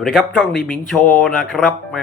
วัสดีครับช่องดีหมิงโชว์นะครับแหม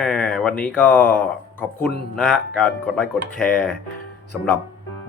วันนี้ก็ขอบคุณนะฮะการกดไลค์กดแชร์สำหรับ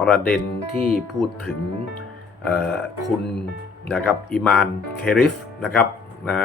ประเด็นที่พูดถึงคุณนะครับอิมานเคริฟนะครับนะ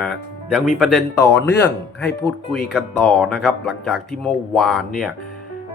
ยังมีประเด็นต่อเนื่องให้พูดคุยกันต่อนะครับ หลังจากที่เมื่อวานเนี่ย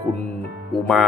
คุณอุมา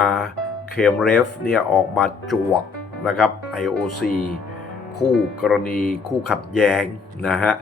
เคมเรฟเนี่ยออกมาจวกนะครับ IOC คู่กรณีคู่ขัดแย้งนะฮะ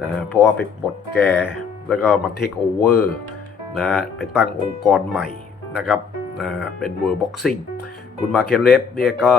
นะเพราะว่าไปปลดแกแล้วก็มาเทคโอเวอร์นะฮะไปตั้งองค์กรใหม่นะครับนะเป็น World Boxing คุณมาเคนเลฟเนี่ยก็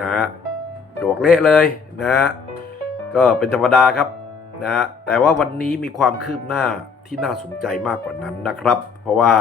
นะฮะดวกเละเลยนะฮะก็เป็นธรรมดาครับนะฮะแต่ว่าวันนี้มีความคืบหน้าที่น่าสนใจมากกว่านั้นนะครับ เพราะว่า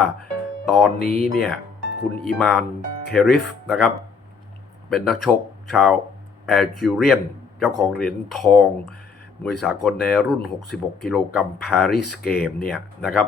ตอนนี้เนี่ยคุณอิมานเคริฟนะครับ เป็นนักชกชาวแอลจีเรียน เจ้าของเหรียญทอง มวยสากลในรุ่น 66 กิโลกรัมปารีสเกมเนี่ยนะครับ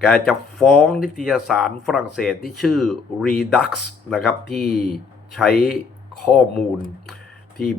แกจะฟ้องนิตยสารฝรั่งเศสที่ชื่อ Redux นะครับ ที่ใช้ข้อมูลที่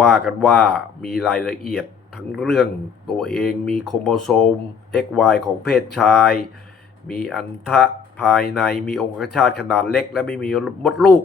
ว่ากันว่ามีรายละเอียดทั้งเรื่องตัวเองมีโครโมโซม XY ของเพศชาย มีอันทะภายในมีองคชาตขนาดเล็ก และไม่มีมดลูก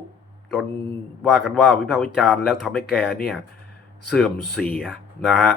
จนว่ากันว่าวิพากษ์วิจารณ์แล้วทำให้แกเนี่ยเสื่อมเสีย นะฮะ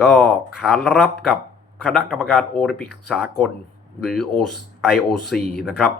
ก็ขานรับกับคณะกรรมการโอลิมปิกสากลหรือ IOC นะครับ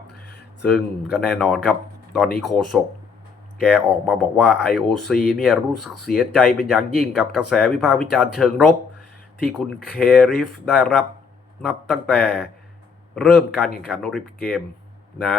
ซึ่งก็แน่นอนครับ ตอนนี้โคศกแกออกมาบอกว่า IOC เนี่ยรู้สึกเสียใจเป็นอย่างยิ่งกับกระแสวิพากษ์วิจารณ์เชิงรบ ที่คุณเคริฟได้รับนับตั้งแต่เริ่มการแข่งขันโอลิมปิกเกมนะ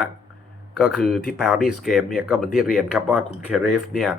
ก็คือที่ปารีสเกมเนี่ยก็เหมือนที่เรียนครับว่าคุณเคริฟเนี่ย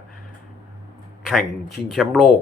แข่งชิงแชมป์โลก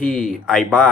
ที่ไอบ้า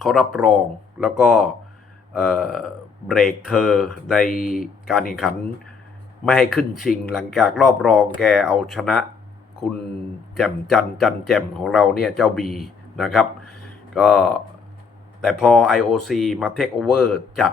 เขารับรองแล้วก็เบรกเธอในการแข่งขัน ไม่ให้ขึ้นชิงหลังจากรอบรองแกเอาชนะคุณแจ่มจันจันแจ่มของเราเนี่ยเจ้าบีนะครับ ก็แต่พอ IOC มาเทคโอเวอร์จัด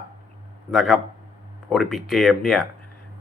นะครับโอลิมปิกเกมเนี่ย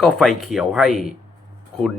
ก็ไฟเขียวให้คุณ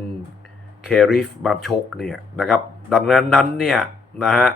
เคริฟมาชกเนี่ยนะครับ ดังนั้นนั้นเนี่ยนะฮะ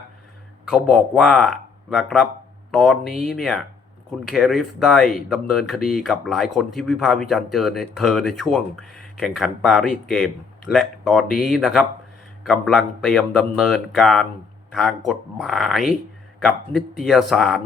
เขาบอกว่านะครับ ตอนนี้เนี่ยคุณเคริฟได้ดำเนินคดีกับหลายคนที่วิพากษ์วิจารณ์เจอในเธอในช่วงแข่งขันปารีสเกม และตอนนี้นะครับกำลังเตรียมดำเนินการทางกฎหมาย กับนิตยสาร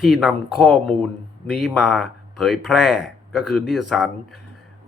ที่นำข้อมูลนี้มาเผยแพร่ก็คือนิตยสาร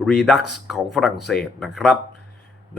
Redux ของฝรั่งเศสนะครับ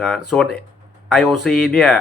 นะส่วน IOC เนี่ย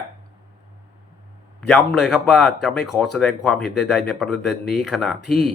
ย้ำเลยครับว่าจะไม่ขอแสดงความเห็นใด ๆ ในประเด็นนี้ขณะที่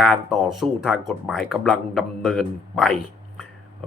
การต่อสู้ทางกฎหมายกำลังดำเนินไป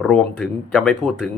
รวมถึงจะไม่พูดถึง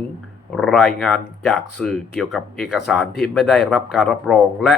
รายงานจากสื่อเกี่ยวกับเอกสารที่ไม่ได้รับการรับรองและ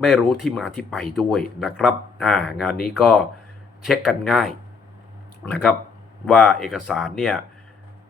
ไม่รู้ที่มาที่ไปด้วยนะครับ อ่างานนี้ก็เช็คกันง่ายนะครับ ว่าเอกสารเนี่ย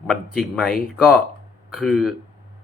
มันจริงไหมก็คือ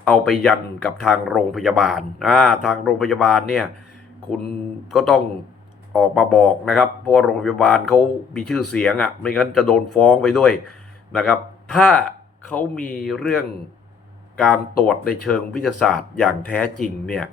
เอาไปยันกับทางโรงพยาบาลอ่าทางโรงพยาบาลเนี่ย คุณก็ต้องออกมาบอกนะครับ เพราะโรงพยาบาลเขามีชื่อเสียงอะ่ะ ไม่งั้นจะโดนฟ้องไปด้วยนะครับ ถ้าเขามีเรื่องการตรวจในเชิงวิทยาศาสตร์อย่างแท้จริงเนี่ย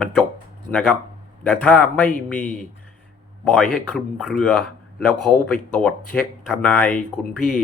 มันจบนะครับ แต่ถ้าไม่มีปล่อยให้คลุมเครือ แล้วเขาไปตรวจเช็คทนายคุณพี่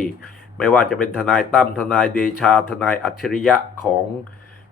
ไม่ว่าจะเป็นทนายตั้มทนายเดชาทนายอัจฉริยะของ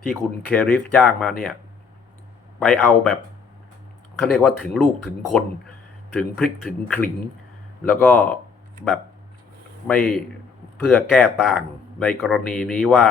ที่คุณเคริฟจ้างมาเนี่ย ไปเอาแบบ เขาเรียกว่าถึงลูกถึงคน ถึงพริกถึงขลิง แล้วก็แบบไม่เพื่อแก้ต่างในกรณีนี้ว่า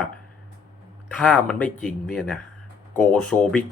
ถ้ามันไม่จริงเนี่ยนะโกโซบิก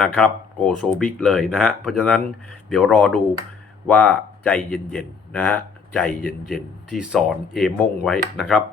นะครับโกโซบิกเลยนะฮะเพราะฉะนั้นเดี๋ยวรอดูว่าใจเย็นๆนะฮะใจเย็นๆที่สอนเอมงไว้นะครับ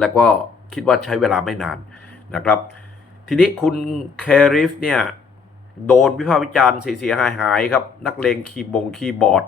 แล้วก็คิดว่าใช้เวลาไม่นานนะครับ ทีนี้คุณเคริฟเนี่ย โดนวิพากษ์วิจารณ์เสียหายหายครับ นักเลงคีย์บงคีย์บอร์ด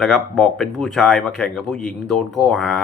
นะครับ บอกเป็นผู้ชายมาแข่งกับผู้หญิง โดนข้อหา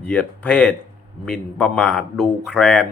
เหยียดเพศหมิ่นประมาทดูแคลน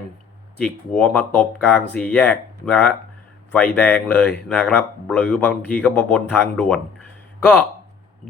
จิกหัวมาตบกลางสี่แยกนะฮะไฟแดงเลยนะครับ หรือบางทีก็มาบนทางด่วน ก็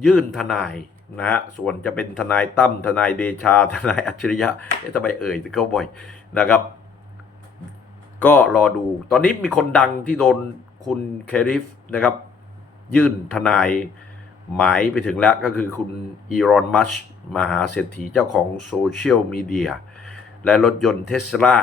ยื่นทนายนะฮะส่วนจะเป็นทนายตั้มทนายเดชา ทนายอัจฉริยะเอ๊ะทำไมเอ่ยถึงเขาบ่อยนะครับ ก็รอดู ตอนนี้มีคนดังที่โดนคุณเคริฟนะครับ ยื่นทนายหมายไปถึงแล้วก็คือคุณอีรอนมัชมหาเศรษฐีเจ้าของโซเชียลมีเดียและรถยนต์เทสลา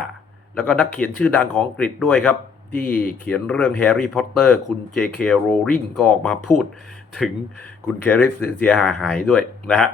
แล้วก็นักเขียนชื่อดังของอังกฤษด้วยครับ ที่เขียนเรื่องแฮร์รี่พอตเตอร์คุณ J.K. Rowling ก็ออกมาพูดถึงคุณเคริสเสียหายหายด้วยนะฮะ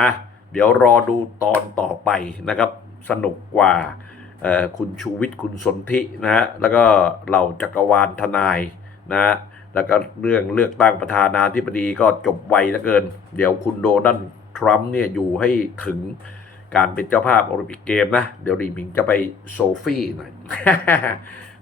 อะเดี๋ยวรอดูตอนต่อไปนะครับ สนุกกว่า คุณชูวิทย์คุณสนธินะฮะแล้วก็เหล่าจักรวาลทนายนะฮะแล้วก็เรื่องเลือกตั้งประธานาธิบดีก็จบไวเหลือเกิน เดี๋ยวคุณโดนัลด์ทรัมป์เนี่ยอยู่ให้ถึงการเป็นเจ้าภาพโอลิมปิกเกมนะ เดี๋ยวรีมิงจะไปโซฟี่หน่อย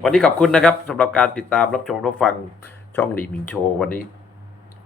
วันนี้ขอบคุณนะครับสำหรับการติดตามรับชมรับฟังช่องรีมิงโชว์วันนี้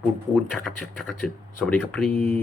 ปูนปูนชักกระชึกชักกระชึกสวัสดีครับพี่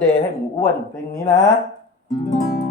เดย์ให้หมูอ้วนเพลงนี้นะ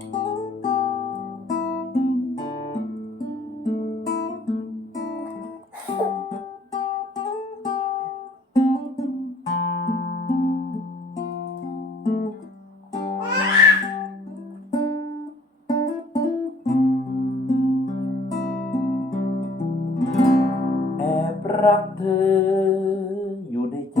รักเธออยู่ในใจ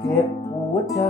เก็บหัวใจ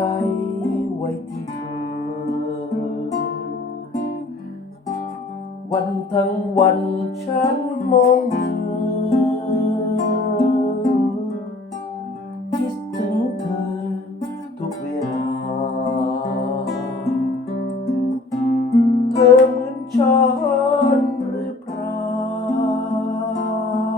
ไว้ที่เธอ วันทั้งวันฉันมองเธอ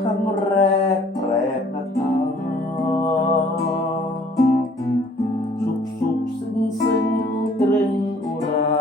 ครั้งแรกแปลกน้าตาสุขสุขซึ้งซึ้งตรึงอุรา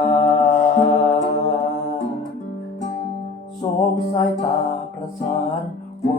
สองสายตาประสานหว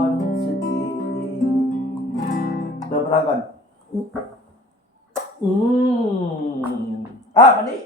านเสียทีเติมพลังก่อน อืมอะวันนี้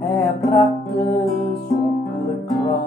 แอบรักเธอสูงเกินครอ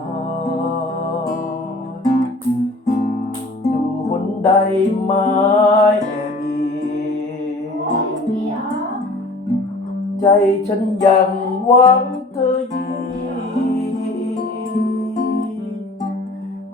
ยู่หนใดไม้แอมีใจฉันยังหวังเธอยี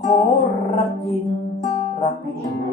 ขอรักยิงรักเพียง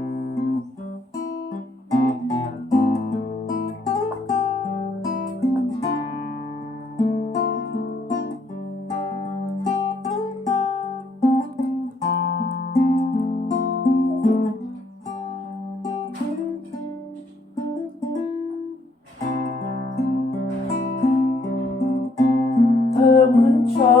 อเหมือนฉั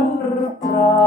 นหรือเปล่า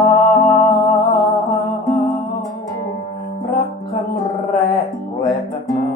รักครั้งแรกแรกนักหนา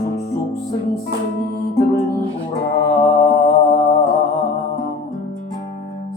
สุขสุขซึ้งซึ้งตรึงอุรา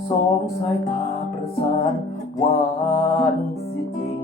สองสายตาประสานหวานสิจริง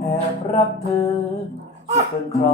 แอบรักเธอสุดเป็นใคร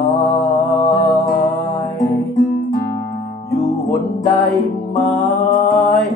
อยู่หนใดไม้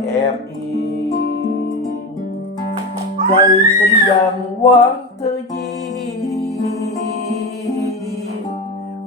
แอบอิงใจฉันยังหวังเธอยี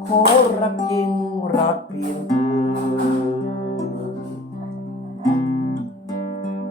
ขอรักจริงรักเพียงเธอ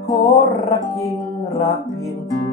ขอรักจริงรักเพียงเธอ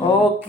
โอเค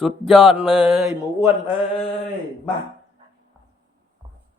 สุดยอดเลย หมูอ้วนเอ้ย มา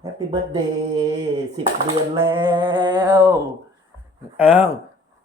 แฮปปี้เบิร์ดเดย์สิบเดือนแล้วอ้าว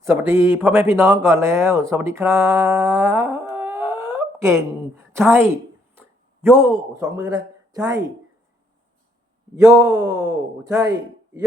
สวัสดีพ่อแม่พี่น้องก่อนแล้ว สวัสดีครับ เก่ง ใช่ โยสองมือนะ ใช่ โย ใช่ โย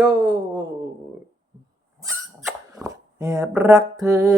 แอบรักเธอ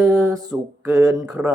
สุขเกินใคร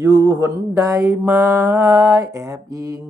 อยู่หนใดไม้แอบอิง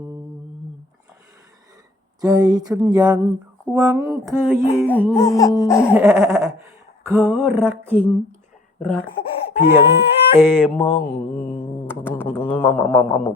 ใจฉันยังหวังเธอยิ่ง ขอรักจริง รักเพียงเอมองมองมองมองมอง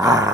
อ่าอ่า